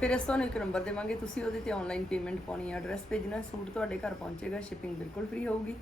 ਫਿਰ ਇਸ ਤੁਹਾਨੂੰ ਇੱਕ ਨੰਬਰ ਦੇਵਾਂਗੇ, ਤੁਸੀਂ ਉਹਦੇ ਤੇ ਆਨਲਾਈਨ ਪੇਮੈਂਟ ਪਾਉਣੀ ਹੈ ਐਡਰੈਸ ਭੇਜਣਾ, ਸੂਟ ਤੁਹਾਡੇ ਘਰ ਪਹੁੰਚੇਗਾ ਸ਼ਿਪਿੰਗ ਬਿਲਕੁਲ ਫ੍ਰੀ ਹੋਊਗੀ।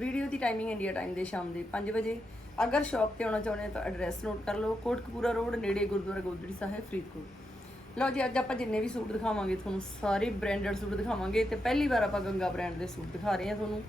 ਵੀਡੀਓ ਦੀ ਟਾਈਮਿੰਗ ਇੰਡੀਆ ਟਾਈਮ ਦੇ ਸ਼ਾਮ ਦੇ 5 ਵਜੇ। ਅਗਰ ਸ਼ਾਪ ਤੇ ਆਉਣਾ ਚਾਹੁੰਦੇ ਹੋ ਤਾਂ ਐਡਰੈਸ ਨੋਟ ਕਰ ਲਓ, ਕੋਟਕਪੂਰਾ ਰੋਡ ਨੇੜੇ ਗੁਰਦੁਆਰਾ ਗੋਦੜੀ ਸਾਹਿਬ, ਫਰੀਦਕੋਟ। ਲਓ ਜੀ, ਅੱਜ ਆਪਾਂ ਜਿੰਨੇ ਵੀ ਸੂਟ ਦਿਖਾਵਾਂਗੇ, ਤੁਹਾਨੂੰ ਸਾਰੇ ਬ੍ਰਾਂਡਡ ਸੂਟ ਦਿਖਾਵਾਂਗੇ ਤੇ ਪਹਿਲੀ ਵਾਰ ਆਪਾਂ ਗੰਗਾ ਬ੍ਰਾਂਡ ਦੇ ਸੂਟ ਦਿਖਾ ਰਹੇ ਹਾਂ ਤੁਹਾਨੂੰ।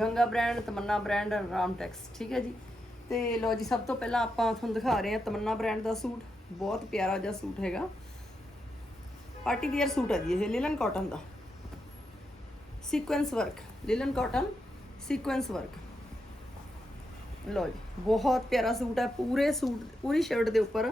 ਗੰਗਾ ਬ੍ਰਾਂਡ ਤਮੰਨਾ ਬ੍ਰਾਂਡ ਰਾਮਟੈਕਸ ਠੀਕ ਹੈ ਜੀ? ਤੇ ਲਓ ਜੀ, ਸਭ ਤੋਂ ਪਹਿਲਾਂ ਆਪਾਂ ਤੁਹਾਨੂੰ ਦਿਖਾ ਰਹੇ ਹਾਂ ਤਮੰਨਾ ਬ੍ਰਾਂਡ ਦਾ ਸੂਟ। ਬਹੁਤ ਪਿਆਰਾ ਜਿਹਾ ਸੂਟ ਹੈਗਾ। ਪਾਰਟੀ ਵੇਅਰ ਸੂਟ ਹੈ ਜੀ ਇਹ ਲਿਲਨ ਕਾਟਨ ਦਾ। Sequence work linen cotton sequence work ਲਓ ਜੀ, ਬਹੁਤ ਪਿਆਰਾ ਸੂਟ ਹੈ, ਪੂਰੇ ਸੂਟ, ਪੂਰੀ ਸ਼ਰਟ ਦੇ ਉੱਪਰ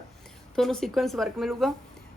ਤੁਹਾਨੂੰ ਸੀਕੁਐਂਸ ਵਰਕ ਮਿਲੂਗਾ।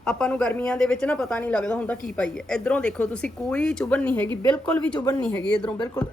ਆਪਾਂ ਨੂੰ ਗਰਮੀਆਂ ਦੇ ਵਿੱਚ ਨਾ ਪਤਾ ਨਹੀਂ ਲੱਗਦਾ ਹੁੰਦਾ ਕੀ ਪਾਈਏ ਇਧਰੋਂ ਦੇਖੋ ਤੁਸੀਂ, ਕੋਈ ਚੁਬਨ ਨਹੀਂ ਹੈਗੀ, ਬਿਲਕੁਲ ਵੀ ਚੁਬਨ ਨਹੀਂ ਹੈਗੀ ਇਧਰੋਂ, ਬਿਲਕੁਲ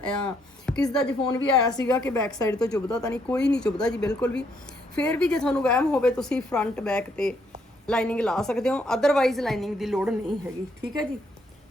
ਕਿਸ ਦਾ ਫੋਨ ਵੀ ਆਇਆ ਸੀਗਾ ਕਿ ਬੈਕ ਸਾਈਡ ਤੋਂ ਚੁਬਦਾ ਤਾਂ ਨਹੀਂ, ਕੋਈ ਨਹੀਂ ਚੁਬਦਾ ਜੀ, ਬਿਲਕੁਲ ਵੀ। ਫੇਰ ਵੀ ਜੇ ਤੁਹਾਨੂੰ ਵਹਿਮ ਹੋਵੇ ਤੁਸੀਂ ਫਰੰਟ ਬੈਕ ਤੇ ਲਾਈਨਿੰਗ ਲਾ ਸਕਦੇ ਹੋ ਅਦਰਵਾਈਜ਼ ਲਾਈਨਿੰਗ ਦੀ ਲੋੜ ਨਹੀਂ ਹੈਗੀ, ਠੀਕ ਹੈ ਜੀ?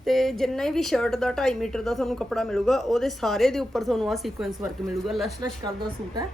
ਤੇ ਜਿੰਨਾ ਵੀ ਸ਼ਰਟ ਦਾ 2.5 ਮੀਟਰ ਦਾ ਤੁਹਾਨੂੰ ਕੱਪੜਾ ਮਿਲੂਗਾ, ਉਹਦੇ ਸਾਰੇ ਦੇ ਉੱਪਰ ਤੁਹਾਨੂੰ ਆ ਸੀਕੁਐਂਸ ਵਰਕ ਮਿਲੂਗਾ, ਲਸ਼ ਲਸ਼ ਕਰਦਾ ਸੂਟ ਹੈ।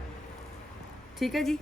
ਠੀਕ ਹੈ ਜੀ?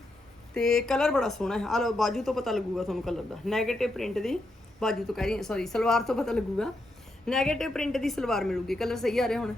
ਤੇ ਕਲਰ ਬੜਾ ਸੋਹਣਾ ਹੈ। ਆ ਲਓ, ਬਾਜੂ ਤੋਂ ਪਤਾ ਲੱਗੂਗਾ ਤੁਹਾਨੂੰ ਕਲਰ ਦਾ। 네ਗੇਟਿਵ ਪ੍ਰਿੰਟ ਦੀ ਬਾਜੂ ਤੋਂ ਕਹਿ ਰਹੀ ਹਾਂ ਸੌਰੀ ਸਲਵਾਰ ਤੋਂ ਪਤਾ ਲੱਗੂਗਾ। 네ਗੇਟਿਵ ਪ੍ਰਿੰਟ ਦੀ ਸਲਵਾਰ ਮਿਲੂਗੀ। ਕਲਰ ਸਹੀ ਆ ਰਿਹਾ ਹੁਣ?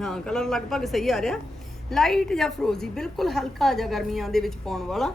ਹਾਂ ਕਲਰ ਲਗਭਗ ਸਹੀ ਆ ਰਿਹਾ। ਲਾਈਟ ਜਾਂ ਫਰੋਜ਼ੀ ਬਿਲਕੁਲ ਹਲਕਾ ਜਿਹਾ ਗਰਮੀਆਂ ਦੇ ਵਿੱਚ ਪਾਉਣ ਵਾਲਾ।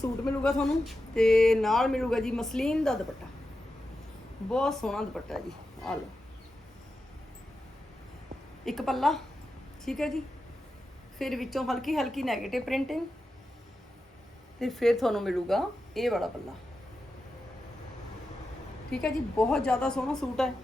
ਸੂਟ ਮਿਲੂਗਾ ਤੁਹਾਨੂੰ ਤੇ ਨਾਲ ਮਿਲੂਗਾ ਜੀ ਮਸਲੀਨ ਦਾ ਦੁਪੱਟਾ। ਬਹੁਤ ਸੋਹਣਾ ਦੁਪੱਟਾ ਜੀ ਆ ਲਓ। ਇੱਕ ਪੱਲਾ, ਠੀਕ ਹੈ ਜੀ। ਫਿਰ ਵਿੱਚੋਂ ਹਲਕੀ ਹਲਕੀ 네ਗੇਟਿਵ ਪ੍ਰਿੰਟਿੰਗ ਤੇ ਫਿਰ ਤੁਹਾਨੂੰ ਮਿਲੂਗਾ ਇਹ ਵਾਲਾ ਪੱਲਾ। ਠੀਕ ਹੈ ਜੀ, ਬਹੁਤ ਜ਼ਿਆਦਾ ਸੋਹਣਾ ਸੂਟ ਹੈ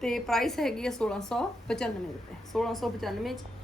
ਤੇ ਪ੍ਰਾਈਸ ਹੈਗੀ ਹੈ 1695 ਰੁਪਏ 1695 ਚ।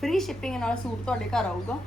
ਫ੍ਰੀ ਸ਼ਿਪਿੰਗ ਨਾਲ ਸੂਟ ਤੁਹਾਡੇ ਘਰ ਆਊਗਾ।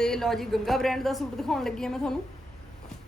ਤੇ ਲਓ ਜੀ ਗੰਗਾ ਬ੍ਰਾਂਡ ਦਾ ਸੂਟ ਦਿਖਾਉਣ ਲੱਗੀ ਹਾਂ ਮੈਂ ਤੁਹਾਨੂੰ।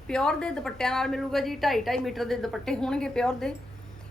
ਪਿਓਰ ਦੇ ਦੁਪੱਟਿਆਂ ਨਾਲ ਮਿਲੂਗਾ ਜੀ 2.5 2.5 ਮੀਟਰ ਦੇ ਦੁਪੱਟੇ ਹੋਣਗੇ ਪਿਓਰ ਦੇ।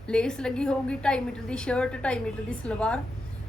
ਲੇਸ ਲੱਗੀ ਹੋਊਗੀ 2.5 ਮੀਟਰ ਦੀ ਸ਼ਰਟ 2.5 ਮੀਟਰ ਦੀ ਸਲਵਾਰ,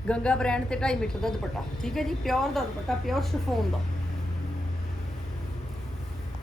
ਗੰਗਾ ਬ੍ਰਾਂਡ ਤੇ 2.5 ਮੀਟਰ ਦਾ ਦੁਪੱਟਾ। ਠੀਕ ਹੈ ਜੀ, ਪਿਓਰ ਦਾ ਦੁਪੱਟਾ, ਪਿਓਰ ਸ਼ਿਫੋਨ ਦਾ।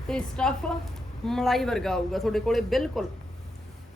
ਤੇ ਸਟਫ ਮਲਾਈ ਵਰਗਾ ਆਊਗਾ ਤੁਹਾਡੇ ਕੋਲੇ, ਬਿਲਕੁਲ।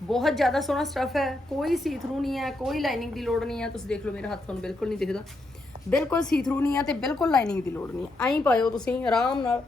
ਬਹੁਤ ਜ਼ਿਆਦਾ ਸੋਹਣਾ ਸਟਫ ਹੈ, ਕੋਈ ਸੀ ਥਰੂ ਨਹੀਂ ਹੈ, ਕੋਈ ਲਾਈਨਿੰਗ ਦੀ ਲੋੜ ਨਹੀਂ ਹੈ। ਤੁਸੀਂ ਦੇਖ ਲਓ ਮੇਰਾ ਹੱਥ ਤੁਹਾਨੂੰ ਬਿਲਕੁਲ ਨਹੀਂ ਦਿਖਦਾ। ਬਿਲਕੁਲ ਸੀ ਥਰੂ ਨਹੀਂ ਆ ਤੇ ਬਿਲਕੁਲ ਲਾਈਨਿੰਗ ਦੀ ਲੋੜ ਨਹੀਂ ਹੈ ਐਂ ਪਾਇਓ ਤੁਸੀਂ, ਆਰਾਮ ਨਾਲ।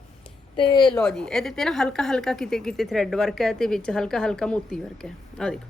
ਤੇ ਲਓ ਜੀ, ਇਹਦੇ ਤੇ ਨਾ ਹਲਕਾ ਹਲਕਾ ਕਿਤੇ ਕਿਤੇ ਥ੍ਰੈਡ ਵਰਕ ਹੈ ਤੇ ਵਿੱਚ ਹਲਕਾ ਹਲਕਾ ਮੋਤੀ ਵਰਕ ਹੈ। ਆ ਦੇਖੋ।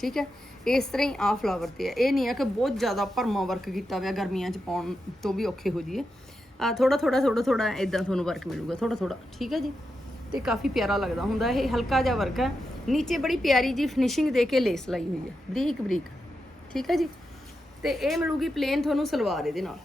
ਠੀਕ ਹੈ? ਇਸ ਤਰ੍ਹਾਂ ਹੀ ਆ ਫਲਾਵਰ ਤੇ ਹੈ। ਇਹ ਨਹੀਂ ਆ ਕਿ ਬਹੁਤ ਜ਼ਿਆਦਾ ਭਰਮਾ ਵਰਕ ਕੀਤਾ ਹੋਇਆ ਗਰਮੀਆਂ 'ਚ ਪਾਉਣ ਤੋਂ ਵੀ ਔਖੇ ਹੋ ਜਾਈਏ। ਆ ਥੋੜਾ ਥੋੜਾ ਥੋੜਾ ਥੋੜਾ ਇਦਾਂ ਤੁਹਾਨੂੰ ਵਰਕ ਮਿਲੂਗਾ ਥੋੜਾ ਥੋੜਾ ਠੀਕ ਹੈ ਜੀ? ਤੇ ਕਾਫੀ ਪਿਆਰਾ ਲੱਗਦਾ ਹੁੰਦਾ। ਇਹ ਹਲਕਾ ਜਿਹਾ ਵਰਕ ਹੈ। ਨੀਚੇ ਬੜੀ ਪਿਆਰੀ ਜੀ ਫਿਨਿਸ਼ਿੰਗ ਦੇ ਕੇ ਲੇਸ ਲਾਈ ਹੋਈ ਹੈ। ਬਰੀਕ ਬਰੀਕ। ਠੀਕ ਹੈ ਜੀ? ਤੇ ਇਹ ਮਿਲੂਗੀ ਪਲੇਨ ਤੁਹਾਨੂੰ ਸਲਵਾਰ ਇਹਦੇ ਨਾਲ।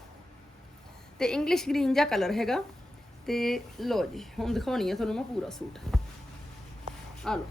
ਤੇ ਇੰਗਲਿਸ਼ ਗ੍ਰੀਨ ਜਿਹਾ ਕਲਰ ਹੈਗਾ। ਤੇ ਲਓ ਜੀ ਹੁਣ ਦਿਖਾਉਣੀ ਹੈ ਤੁਹਾਨੂੰ ਮੈਂ ਪੂਰਾ ਸੂਟ। ਆ ਲਓ।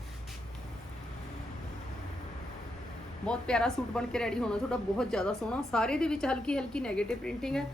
ਬਹੁਤ ਪਿਆਰਾ ਸੂਟ ਬਣ ਕੇ ਰੈਡੀ ਹੋਣਾ ਤੁਹਾਡਾ ਬਹੁਤ ਜ਼ਿਆਦਾ ਸੋਹਣਾ। ਸਾਰੇ ਦੇ ਵਿੱਚ ਹਲਕੀ ਹਲਕੀ 네ਗੇਟਿਵ ਪ੍ਰਿੰਟਿੰਗ ਹੈ।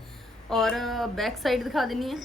ਔਰ ਬੈਕ ਸਾਈਡ ਦਿਖਾ ਦਿੰਨੀ ਹੈ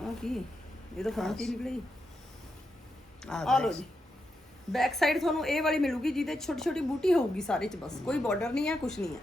ਆ ਕੀ? ਇਹ ਤਾਂ ਫਰੰਟ ਹੀ ਨਿਕਲੀ ਆ ਲਓ ਜੀ। ਬੈਕ ਸਾਈਡ ਤੁਹਾਨੂੰ ਇਹ ਵਾਲੀ ਮਿਲੂਗੀ ਜਿਹਦੇ ਛੋਟੀ ਛੋਟੀ ਬੂਟੀ ਹੋਊਗੀ ਸਾਰੇ ਚ ਬਸ। ਕੋਈ ਬਾਰਡਰ ਨਹੀਂ ਹੈ ਕੁਝ ਨਹੀਂ ਹੈ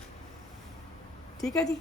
ਠੀਕ ਹੈ ਜੀ?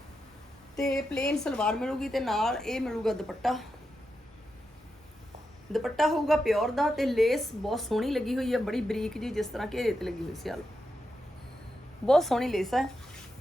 ਤੇ ਪਲੇਨ ਸਲਵਾਰ ਮਿਲੂਗੀ ਤੇ ਨਾਲ ਇਹ ਮਿਲੂਗਾ ਦੁਪੱਟਾ। ਦੁਪੱਟਾ ਹੋਊਗਾ ਪਿਓਰ ਦਾ ਤੇ ਲੇਸ ਬਹੁਤ ਸੋਹਣੀ ਲੱਗੀ ਹੋਈ ਹੈ ਬੜੀ ਬਰੀਕ ਜੀ ਜਿਸ ਤਰ੍ਹਾਂ ਘੇਰੇ ਤੇ ਲੱਗੀ ਹੋਈ ਸੀ ਆਲੋ। ਬਹੁਤ ਸੋਹਣੀ ਲੇਸ ਹੈ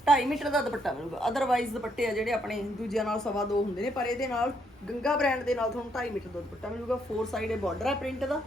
2.5 ਮੀਟਰ ਦਾ ਦੁਪੱਟਾ ਮਿਲੂਗਾ। ਅਦਰਵਾਈਜ਼ ਦੁਪੱਟੇ ਆ ਜਿਹੜੇ ਆਪਣੇ ਦੂਜਿਆਂ ਨਾਲ ਸਵਾ ਦੋ ਹੁੰਦੇ ਨੇ, ਪਰ ਇਹਦੇ ਨਾਲ ਗੰਗਾ ਬ੍ਰਾਂਡ ਦੇ ਨਾਲ ਤੁਹਾਨੂੰ 2.5 ਮੀਟਰ ਦਾ ਦੁਪੱਟਾ ਮਿਲੂਗਾ। ਫੋਰ ਸਾਈਡ ਇਹ ਬਾਰਡਰ ਹੈ ਪ੍ਰਿੰਟ ਦਾ।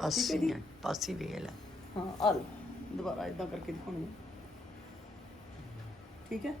ਪਾਸੀ ਪਾਸੀ ਵੇਲ ਹੈ। ਹਾਂ ਆ ਲਓ ਦੁਬਾਰਾ ਇਦਾਂ ਕਰਕੇ ਦਿਖਾਉਣੀ ਹੈ। ਠੀਕ ਹੈ?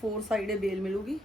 ਫੋਰ ਸਾਈਡ ਇਹ ਬੇਲ ਮਿਲੂਗੀ।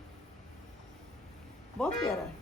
ਬਹੁਤ ਪਿਆਰਾ ਹੈ।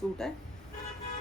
ਸੂਟ ਹੈ।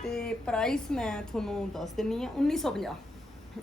ਤੇ ਪ੍ਰਾਈਸ ਮੈਂ ਤੁਹਾਨੂੰ ਦੱਸ ਦਿੰਨੀ ਆ 1950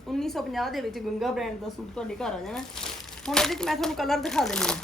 1950 ਦੇ ਵਿੱਚ ਗੰਗਾ ਬ੍ਰਾਂਡ ਦਾ ਸੂਟ ਤੁਹਾਡੇ ਘਰ ਆ ਜਾਣਾ। ਹੁਣ ਇਹਦੇ ਵਿੱਚ ਮੈਂ ਤੁਹਾਨੂੰ ਕਲਰ ਦਿਖਾ ਦਿੰਨੀ ਆ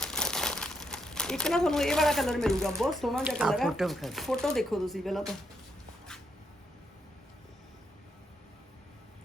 ਇੱਕ ਨਾ ਤੁਹਾਨੂੰ ਇਹ ਵਾਲਾ ਕਲਰ ਮਿਲੂਗਾ ਬਹੁਤ ਸੋਹਣਾ ਜਿਹਾ ਆ ਕਲਰ ਹੈ ਫੋਟੋ ਵਿਖਾ ਫੋਟੋ ਦੇਖੋ ਤੁਸੀਂ ਪਹਿਲਾਂ ਤਾਂ।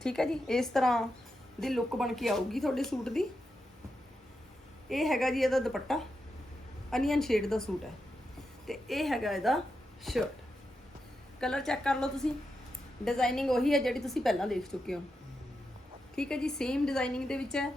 ਠੀਕ ਹੈ ਜੀ, ਇਸ ਤਰ੍ਹਾਂ ਦੀ ਲੁੱਕ ਬਣ ਕੇ ਆਊਗੀ ਤੁਹਾਡੇ ਸੂਟ ਦੀ। ਇਹ ਹੈਗਾ ਜੀ ਇਹਦਾ ਦੁਪੱਟਾ ਅਨੀਅਨ ਸ਼ੇਡ ਦਾ ਸੂਟ ਹੈ। ਤੇ ਇਹ ਹੈਗਾ ਇਹਦਾ ਸ਼ਰਟ ਕਲਰ ਚੈੱਕ ਕਰ ਲਓ ਤੁਸੀਂ। ਡਿਜ਼ਾਈਨਿੰਗ ਉਹੀ ਹੈ ਜਿਹੜੀ ਤੁਸੀਂ ਪਹਿਲਾਂ ਦੇਖ ਚੁੱਕੇ ਹੋ। ਠੀਕ ਹੈ ਜੀ ਸੇਮ ਡਿਜ਼ਾਈਨਿੰਗ ਦੇ ਵਿੱਚ ਹੈ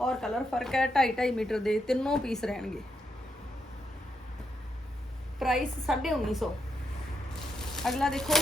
ਔਰ ਕਲਰ ਫ਼ਰਕ ਹੈ 2.5 2.5 ਮੀਟਰ ਦੇ, ਤਿੰਨੋਂ ਪੀਸ ਰਹਿਣਗੇ। ਪ੍ਰਾਈਸ 1950 ਅਗਲਾ ਦੇਖੋ।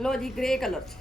ਲੋ ਜੀ ਗ੍ਰੇ ਕਲਰ ਚ।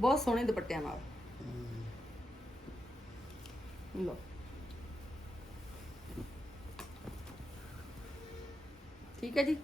ਬਹੁਤ ਸੋਹਣੇ ਦੁਪੱਟਿਆਂ ਨਾਲ। ਲੋ ਠੀਕ ਹੈ ਜੀ।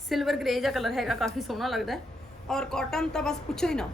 ਸਿਲਵਰ ਗ੍ਰੇ ਜਿਹਾ ਕਲਰ ਹੈਗਾ, ਕਾਫੀ ਸੋਹਣਾ ਲੱਗਦਾ ਔਰ ਕਾਟਨ ਤਾਂ ਬਸ ਪੁੱਛੋ ਹੀ ਨਾ।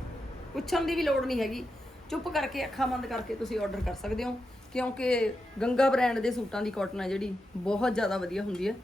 ਪੁੱਛਣ ਦੀ ਵੀ ਲੋੜ ਨਹੀਂ ਹੈਗੀ। ਚੁੱਪ ਕਰਕੇ, ਅੱਖਾਂ ਬੰਦ ਕਰਕੇ ਤੁਸੀਂ ਆਰਡਰ ਕਰ ਸਕਦੇ ਹੋ। ਕਿਉਂਕਿ ਗੰਗਾ ਬ੍ਰਾਂਡ ਦੇ ਸੂਟਾਂ ਦੀ ਕਾਟਨ ਹੈ ਜਿਹੜੀ, ਬਹੁਤ ਜ਼ਿਆਦਾ ਵਧੀਆ ਹੁੰਦੀ ਹੈ।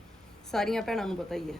ਸਾਰੀਆਂ ਭੈਣਾਂ ਨੂੰ ਪਤਾ ਹੀ ਹੈ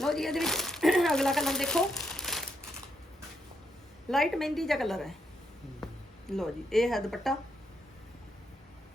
ਲਓ ਜੀ ਇਹਦੇ ਵਿੱਚ ਅਗਲਾ ਕਲਰ ਦੇਖੋ। ਲਾਈਟ ਮਹਿੰਦੀ ਜਿਹਾ ਕਲਰ ਹੈ। ਲਓ ਜੀ ਇਹ ਹੈ ਦੁਪੱਟਾ।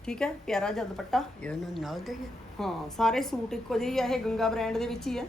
ਠੀਕ ਹੈ ਪਿਆਰਾ ਜਿਹਾ ਦੁਪੱਟਾ। ਇਹ ਉਹਨਾਂ ਨਾਲ ਦੇ ਹਾਂ ਸਾਰੇ ਸੂਟ ਇੱਕੋ ਜਿਹੇ ਹੀ ਆ ਇਹ ਗੰਗਾ ਬ੍ਰਾਂਡ ਦੇ ਵਿੱਚ ਹੀ ਹੈ।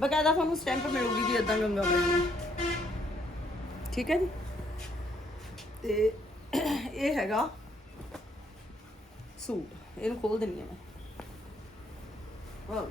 ਬਕਾਇਦਾ ਤੁਹਾਨੂੰ ਸਟੈਂਪ ਮਿਲੂਗੀ ਜੀ ਇਦਾਂ ਗੰਗਾ ਬ੍ਰਾਂਡ ਦੀ। ਠੀਕ ਹੈ ਜੀ। ਤੇ ਇਹ ਹੈਗਾ ਸੂਟ। ਇਹਨੂੰ ਖੋਲ ਦਿੰਨੀ ਆ ਮੈਂ। ਵਾਓ।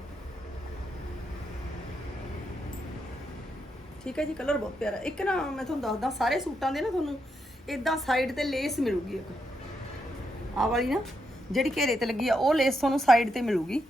ਠੀਕ ਹੈ ਜੀ ਕਲਰ ਬਹੁਤ ਪਿਆਰਾ। ਇੱਕ ਨਾ ਮੈਂ ਤੁਹਾਨੂੰ ਦੱਸਦਾ, ਸਾਰੇ ਸੂਟਾਂ ਦੇ ਨਾ ਤੁਹਾਨੂੰ ਇਦਾਂ ਸਾਈਡ ਤੇ ਲੇਸ ਮਿਲੂਗੀ ਇੱਕ। ਆ ਵਾਲੀ ਨਾ, ਜਿਹੜੀ ਘੇਰੇ ਤੇ ਲੱਗੀ ਆ, ਉਹ ਲੇਸ ਤੁਹਾਨੂੰ ਸਾਈਡ ਤੇ ਮਿਲੂਗੀ।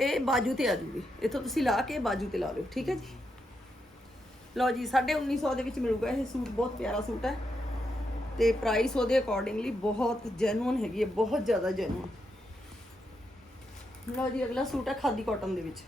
ਇਹ ਬਾਜੂ ਤੇ ਆ ਜੂਗੀ। ਇੱਥੋਂ ਤੁਸੀਂ ਲਾ ਕੇ ਬਾਜੂ ਤੇ ਲਾ ਲਿਓ, ਠੀਕ ਹੈ ਜੀ? ਲਓ ਜੀ 1950 ਦੇ ਵਿੱਚ ਮਿਲੂਗਾ ਇਹ ਸੂਟ, ਬਹੁਤ ਪਿਆਰਾ ਸੂਟ ਹੈ। ਤੇ ਪ੍ਰਾਈਸ ਉਹਦੇ ਅਕੋਰਡਿੰਗਲੀ ਬਹੁਤ ਜੈਨੂਨ ਹੈਗੀ ਹੈ, ਬਹੁਤ ਜ਼ਿਆਦਾ ਜੈਨੂਨ ਲਓ ਜੀ, ਅਗਲਾ ਸੂਟ ਹੈ ਖਾਦੀ ਕਾਟਨ ਦੇ ਵਿੱਚ।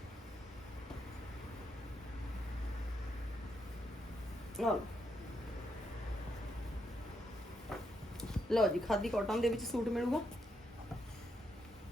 ਲਓ ਲਓ ਜੀ, ਖਾਦੀ ਕਾਟਨ ਦੇ ਵਿੱਚ ਸੂਟ ਮਿਲੂਗਾ।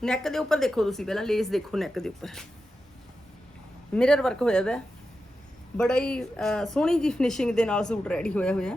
ਨੈਕ ਦੇ ਉੱਪਰ ਦੇਖੋ ਤੁਸੀਂ ਪਹਿਲਾਂ ਲੇਸ ਦੇਖੋ ਨੈਕ ਦੇ ਉੱਪਰ। ਮਿਰਰ ਵਰਕ ਹੋਇਆ ਹੋਇਆ ਬੜਾ ਹੀ ਸੋਹਣੀ ਜੀ ਫਿਨਿਸ਼ਿੰਗ ਦੇ ਨਾਲ ਸੂਟ ਰੈਡੀ ਹੋਇਆ ਹੋਇਆ।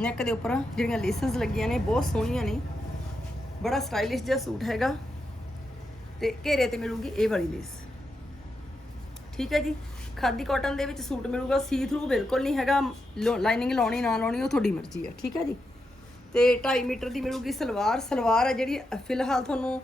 ਨੈਕ ਦੇ ਉੱਪਰ ਜਿਹੜੀਆਂ ਲੇਸਸ ਲੱਗੀਆਂ ਨੇ, ਬਹੁਤ ਸੋਹਣੀਆਂ ਨੇ। ਬੜਾ ਸਟਾਈਲਿਸ਼ ਜਿਹਾ ਸੂਟ ਹੈਗਾ। ਤੇ ਘੇਰੇ ਤੇ ਮਿਲੂਗੀ ਇਹ ਵਾਲੀ ਲੇਸ ਠੀਕ ਹੈ ਜੀ? ਖਾਦੀ ਕਾਟਨ ਦੇ ਵਿੱਚ ਸੂਟ ਮਿਲੂਗਾ ਸੀ ਥਰੂ ਬਿਲਕੁਲ ਨਹੀਂ ਹੈਗਾ ਲਾਈਨਿੰਗ ਲਾਉਣੀ, ਨਾ ਲਾਉਣੀ, ਉਹ ਤੁਹਾਡੀ ਮਰਜ਼ੀ ਹੈ, ਠੀਕ ਹੈ ਜੀ? ਤੇ 2.5 ਮੀਟਰ ਦੀ ਮਿਲੂਗੀ ਸਲਵਾਰ ਸਲਵਾਰ ਹੈ ਜਿਹੜੀ ਫਿਲਹਾਲ ਤੁਹਾਨੂੰ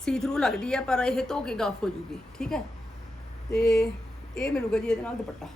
ਸੀ ਥਰੂ ਲੱਗਦੀ ਹੈ, ਪਰ ਇਹ ਧੋ ਕੇ ਗਾਫ ਹੋ ਜੂਗੀ, ਠੀਕ ਹੈ? ਤੇ ਇਹ ਮਿਲੂਗਾ ਜੀ ਇਹਦੇ ਨਾਲ ਦੁਪੱਟਾ।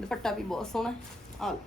ਦੁਪੱਟਾ ਵੀ ਬਹੁਤ ਸੋਹਣਾ ਹੈ ਆ ਲਓ।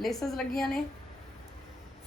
ਲੇਸਸ ਲੱਗੀਆਂ ਨੇ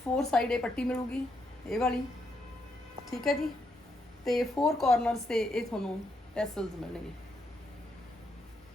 ਫੋਰ ਸਾਈਡ ਇਹ ਪੱਟੀ ਮਿਲੂਗੀ, ਇਹ ਵਾਲੀ, ਠੀਕ ਹੈ ਜੀ? ਤੇ ਫੋਰ ਕਾਰਨਰਸ ਤੇ ਇਹ ਤੁਹਾਨੂੰ ਟੈਸਲਸ ਮਿਲਣਗੇ।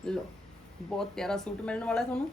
ਲੋ ਬਹੁਤ ਪਿਆਰਾ ਸੂਟ ਮਿਲਣ ਵਾਲਾ ਤੁਹਾਨੂੰ।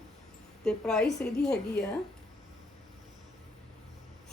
ਤੇ ਪ੍ਰਾਈਸ ਇਹਦੀ ਹੈਗੀ ਹੈ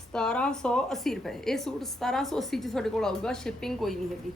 1780 ਰੁਪਏ। ਇਹ ਸੂਟ 1780 ਚ ਤੁਹਾਡੇ ਕੋਲ ਆਊਗਾ ਸ਼ਿਪਿੰਗ ਕੋਈ ਨਹੀਂ ਹੈਗੀ।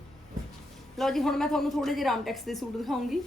ਲਓ ਜੀ, ਹੁਣ ਮੈਂ ਤੁਹਾਨੂੰ ਥੋੜੇ ਜਿਹੇ ਰਾਮਟੈਕਸ ਦੇ ਸੂਟ ਦਿਖਾਉਂਗੀ।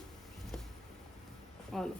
ਆ ਲਓ।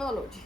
ਆ ਲਓ ਜੀ।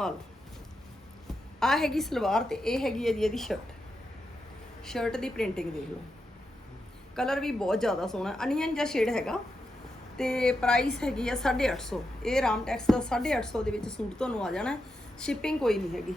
ਆ ਲਓ ਆ ਹੈਗੀ ਸਲਵਾਰ ਤੇ ਇਹ ਹੈਗੀ ਹੈ ਜੀ ਇਹਦੀ ਸ਼ਰਟ ਸ਼ਰਟ ਦੀ ਪ੍ਰਿੰਟਿੰਗ ਦੇਖ ਲਓ। ਕਲਰ ਵੀ ਬਹੁਤ ਜ਼ਿਆਦਾ ਸੋਹਣਾ। ਅਨੀਅਨ ਜਿਹਾ ਸ਼ੇਡ ਹੈਗਾ। ਤੇ ਪ੍ਰਾਈਸ ਹੈਗੀ ਆ 850 ਇਹ ਰਾਮਟੈਕਸ ਦਾ 850 ਦੇ ਵਿੱਚ ਸੂਟ ਤੁਹਾਨੂੰ ਆ ਜਾਣਾ। ਸ਼ਿਪਿੰਗ ਕੋਈ ਨਹੀਂ ਹੈਗੀ।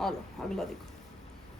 ਆ ਲਓ ਅਗਲਾ ਦੇਖੋ।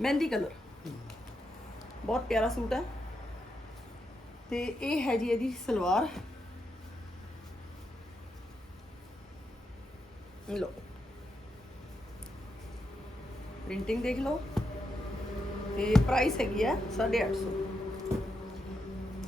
ਮਹਿੰਦੀ ਕਲਰ ਬਹੁਤ ਪਿਆਰਾ ਸੂਟ ਹੈ। ਤੇ ਇਹ ਹੈ ਜੀ ਇਹਦੀ ਸਲਵਾਰ। ਲੋ ਪ੍ਰਿੰਟਿੰਗ ਦੇਖ ਲਓ। ਤੇ ਪ੍ਰਾਈਸ ਹੈਗੀ ਆ 850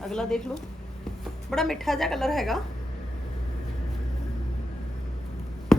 ਅਗਲਾ ਦੇਖ ਲਓ। ਬੜਾ ਮਿੱਠਾ ਜਿਹਾ ਕਲਰ ਹੈਗਾ।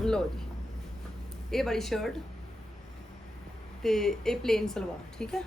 ਲੋ ਜੀ। ਇਹ ਵਾਲੀ ਸ਼ਰਟ ਤੇ ਇਹ ਪਲੇਨ ਸਲਵਾਰ, ਠੀਕ ਹੈ?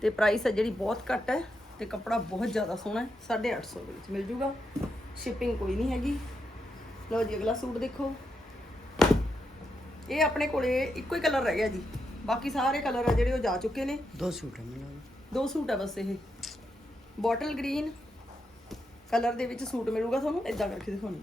ਤੇ ਪ੍ਰਾਈਸ ਹੈ ਜਿਹੜੀ ਬਹੁਤ ਘੱਟ ਹੈ। ਤੇ ਕੱਪੜਾ ਬਹੁਤ ਜ਼ਿਆਦਾ ਸੋਹਣਾ ਹੈ 850 ਦੇ ਵਿੱਚ ਮਿਲ ਜੂਗਾ। ਸ਼ਿਪਿੰਗ ਕੋਈ ਨਹੀਂ ਹੈਗੀ। ਲਓ ਜੀ ਅਗਲਾ ਸੂਟ ਦੇਖੋ। ਇਹ ਆਪਣੇ ਕੋਲੇ ਇੱਕੋ ਹੀ ਕਲਰ ਰਹਿ ਗਿਆ ਜੀ। ਬਾਕੀ ਸਾਰੇ ਕਲਰ ਆ ਜਿਹੜੇ ਉਹ ਜਾ ਚੁੱਕੇ ਨੇ। ਦੋ ਸੂਟ ਆ ਮੈਨੂੰ ਦੋ ਸੂਟ ਆ ਬਸ ਇਹ। ਬੋਟਲ ਗ੍ਰੀਨ ਕਲਰ ਦੇ ਵਿੱਚ ਸੂਟ ਮਿਲੂਗਾ ਤੁਹਾਨੂੰ ਇਦਾਂ ਕਰਕੇ ਦਿਖਾਉਣੀ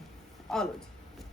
ਆ। ਲਓ ਜੀ।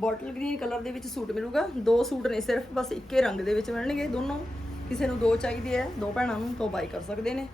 ਬੋਟਲ ਗ੍ਰੀਨ ਕਲਰ ਦੇ ਵਿੱਚ ਸੂਟ ਮਿਲੂਗਾ। ਦੋ ਸੂਟ ਨੇ ਸਿਰਫ ਬਸ ਇੱਕੇ ਰੰਗ ਦੇ ਵਿੱਚ ਮਿਲਣਗੇ ਦੋਨੋਂ। ਕਿਸੇ ਨੂੰ ਦੋ ਚਾਹੀਦੇ ਆ ਦੋ ਭੈਣਾਂ ਨੂੰ ਤਾਂ ਬਾਈ ਕਰ ਸਕਦੇ ਨੇ।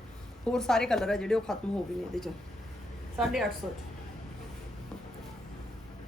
ਹੋਰ ਸਾਰੇ ਕਲਰ ਆ ਜਿਹੜੇ ਉਹ ਖਤਮ ਹੋ ਗਏ ਨੇ ਇਹਦੇ ਚੋਂ। 850 ਚ।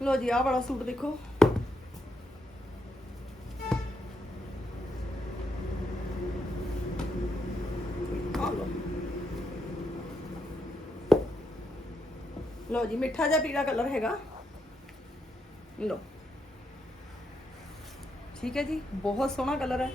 ਲਓ ਜੀ, ਆਹ ਵਾਲਾ ਸੂਟ ਦੇਖੋ। ਆਹ ਲਓ। ਜੀ, ਮਿੱਠਾ ਜਿਹਾ ਪੀਲਾ ਕਲਰ ਹੈਗਾ। ਲਓ। ਠੀਕ ਹੈ ਜੀ, ਬਹੁਤ ਸੋਹਣਾ ਕਲਰ ਹੈ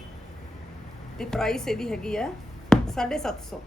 ਤੇ ਪ੍ਰਾਈਸ ਇਹਦੀ ਹੈਗੀ ਹੈ 750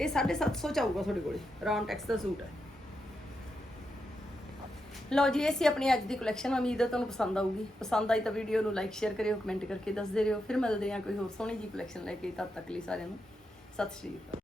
ਇਹ 750 ਚ ਆਊਗਾ ਤੁਹਾਡੇ ਕੋਲੇ। ਰਾਮ ਟੈਕਸ ਦਾ ਸੂਟ ਹੈ। ਲਓ ਜੀ, ਇਹ ਸੀ ਆਪਣੀ ਅੱਜ ਦੀ ਕਲੈਕਸ਼ਨ ਉਮੀਦ ਹੈ ਤੁਹਾਨੂੰ ਪਸੰਦ ਆਊਗੀ। ਪਸੰਦ ਆਈ ਤਾਂ ਵੀਡੀਓ ਨੂੰ ਲਾਈਕ ਸ਼ੇਅਰ ਕਰਿਓ ਕਮੈਂਟ ਕਰਕੇ ਦੱਸਦੇ ਰਹੋ। ਫਿਰ ਮਿਲਦੇ ਹਾਂ ਕੋਈ ਹੋਰ ਸੋਹਣੀ ਜੀ ਕਲੈਕਸ਼ਨ ਲੈ ਕੇ। ਤਦ ਤੱਕ ਲਈ ਸਾਰਿਆਂ ਨੂੰ ਸਤਿ ਸ਼੍ਰੀ ਅਕਾਲ।